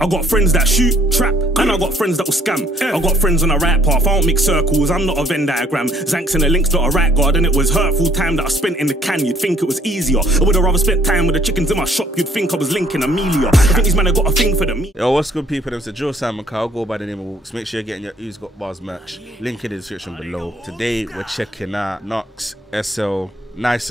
I got friends that shoot, trap, and I got friends that will scam. I got friends on a right path, I don't mix circles, I'm not a Venn diagram. Zanks and the links, not a right guard, and it was hurtful time that I spent in the can. You'd think it was easier. I would have rather spent time with the chickens in my shop, you'd think I was linking Amelia. I think these men have got a thing for the meat. Yo, what's good, people? It's a Joe Simon I'll go by the name of Walkz. Make sure you're getting your Who's Got Bars merch. Link in the description below. Today, we're checking out Knucks SL. Nice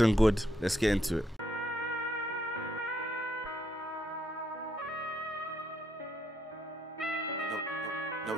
and good. Let's get into it.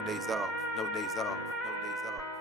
No, no, no days off. No days off. No days off. No days off.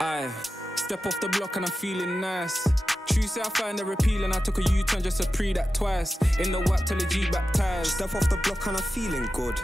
I step off the block and I'm feeling nice. True say I find her and I took a U-turn just to pre that twice. In the whack till the G baptized. Step off the block and I'm feeling good.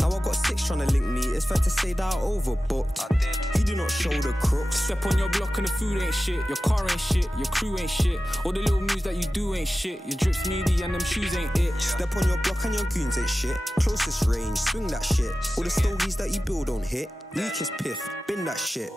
Now I got trying to link me. It's fair to say that I overbooked. You do not show the crooks. Step on your block and the food ain't shit. Your car ain't shit. Your crew ain't shit. All the little moves that you do ain't shit. Your drips meaty and them shoes ain't it. Step on your block and your goons ain't shit. Closest range, swing that shit. All the stories that you build don't hit. Weakest piff, bin that shit.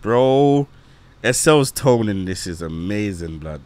Bro, SL's tone in this is amazing, blood.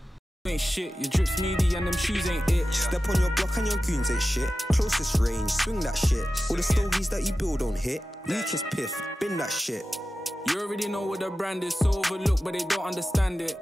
Ain't shit. Your drips meaty and them shoes ain't it. Step on your block and your goons ain't shit. Closest range, swing that shit. All the stogies that you build don't hit. Weakest piff, bin that shit. You already know what the brand is, so overlooked, but they don't understand it.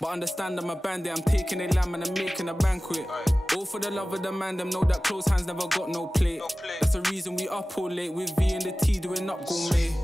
But understand I'm a bandit, I'm taking a lamb and I'm making a banquet. All for the love of the man, them know that close hands never got no plate. That's the reason we up all late with V and the T doing up gourmet.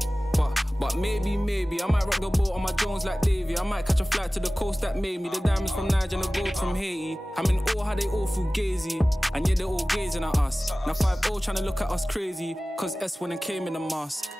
But, but maybe, maybe, I might rock the boat on my Jones like Davy. I might catch a flight to the coast that made me. The diamonds from Niger and the gold from Haiti. I'm in awe how they all feel gazy. And yeah, they're all gazing at us. Now 5 0 trying to look at us crazy. Cause S went and came in a mask.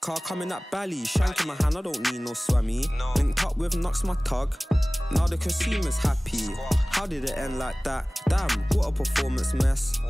Car coming at Bally, shank in my hand, I don't need no swammy. Linked up with Knucks my tug. Now the consumer's happy. How did it end like that? Damn, what a performance mess.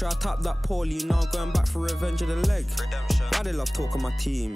Try to tap that poorly, now going back for revenge of the leg. Why they love talking my team?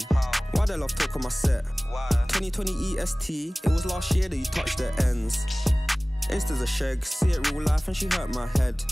Why they love talking my set? 2020 EST, it was last year that you touched the ends. Insta's a shag, see it real life and she hurt my head.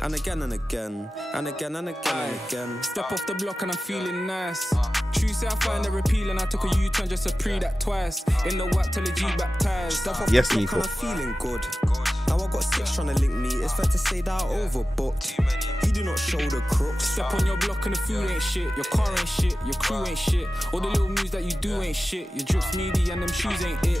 And again and again, and again and again and again. Step off the block and I'm feeling nice. True say I find her appealing. I took a U-turn just to pre that twice. In the whack till the G baptized. Step off Yes, the block Nico. and I'm feeling good. Now I got six trying to link me. It's fair to say that I overbooked. You do not show the crooks. Step on your block and the food ain't shit. Your car ain't shit. Your crew ain't shit. All the little moves that you do ain't shit. Your drips meaty and them shoes ain't it.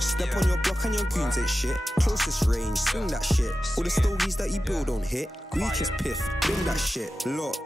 Step on your block and your goons ain't shit. Closest range, swing that shit. All the stories that you build don't hit. Weakest piff, bring that shit. Look,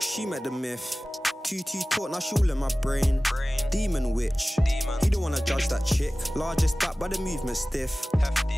she met the myth. TT taught, now she all in my brain. Demon witch. You don't wanna judge that chick. Largest back by the movement stiff.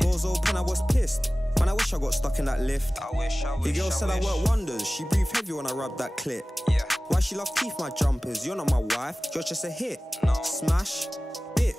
Doors open, I was pissed. Man, I wish I got stuck in that lift. I wish, I The wish, girl I said I work wonders. She breathe heavy when I rub that clit. Yeah. Why she love teeth, my jumpers? You're not my wife, you're just a hit. No. Smash, dip.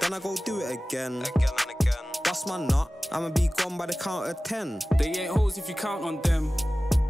Then I go do it again. Again and again. Bust my nut, I'ma be gone by the count of ten. They ain't hoes if you count on them.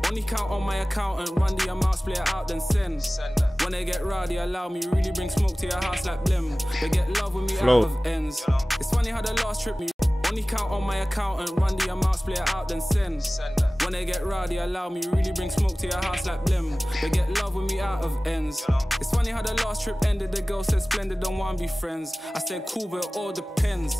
Only count on my accountant. Run the amounts, play it out, then send. Send that. When they get rowdy, allow me really bring smoke to your house like blim. They get love with me Flow. out of ends. It's funny how the last trip me. Only count on my accountant. Run the amount, split it out, then send. Send. When they get rowdy, allow me really bring smoke to your house like blim. They get love with me out of ends. It's funny how the last trip ended. The girl said splendid, don't wanna be friends. I said cool, but it all depends.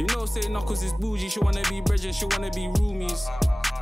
You know, say Knuckles is bougie. She wanna be brethren, she wanna be roomies.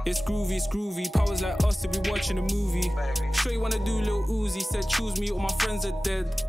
It's groovy, it's groovy. Powers like us to be watching a movie. Sure you wanna do little Uzi. Said choose me, all my friends are dead.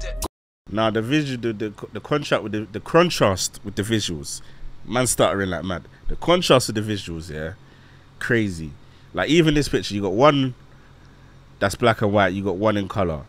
Now the visual, the, the the contrast with the, the contrast with the visuals, man stuttering like mad. The contrast of the visuals, yeah, crazy. Like even this picture, you got one that's black and white. You got one in color.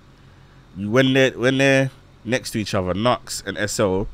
You when they are when they're next to each other, Knucks and SL,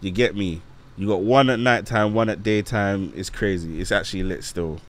you get me. You got one at nighttime, one at daytime. It's crazy. It's actually lit still.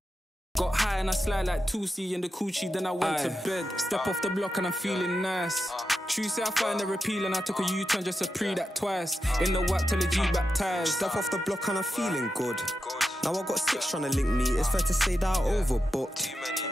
Got high and I slide like 2C in the coochie, then I went to bed. Step off the block and I'm feeling nice. True say I find her appealing. I took a U-turn just to pre that twice. In the whack till the G baptized. Step off the block and I'm feeling good. Now I got six trying to link me. It's fair to say that I overbooked.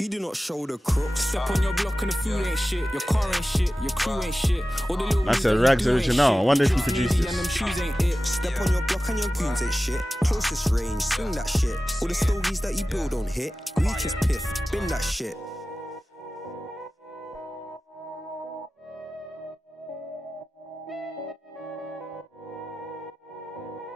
You do not show the crooks. Step on your block and the food ain't shit. Your car ain't shit. Your crew ain't shit. All the little That's a that Rags original. I wonder if Your he produced meaty this. And them it. Step on your block and your goons ain't shit. Closest range, swing that shit. All the stories that you build don't hit. Weakest piff, bin that shit.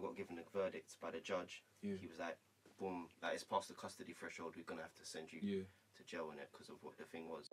I got given a verdict by the judge, Yeah. he was like, boom, like it's past the custody threshold. We're gonna have to send you Yeah. to jail in it because of what the thing was.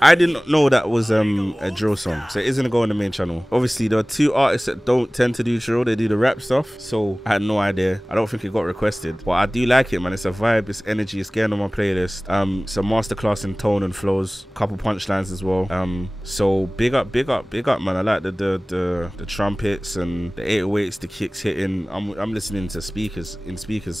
I didn't know that was um a drill song, so it isn't gonna go on the main channel. Obviously, there are two artists that don't tend to do drill; they do the rap stuff. So I had no idea. I don't think it got requested, but I do like it, man. It's a vibe, it's energy, it's getting on my playlist. Um, it's a masterclass in tone and flows, couple punchlines as well. Um, so big up, big up, big up, man. I like the the the, the trumpets and the 808s, the kicks hitting. I'm I'm listening to speakers in speakers,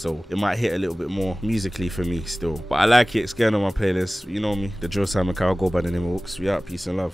so it might hit a little bit more musically for me still. But I like it. It's getting on my playlist. You know me, the drill Simon Cowell. Go by the name of Hooks. We out. Peace and love.